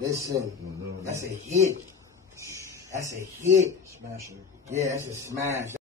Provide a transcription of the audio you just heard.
Listen, mm-hmm. that's a hit. That's a hit. Smash it. Yeah, that's a smash.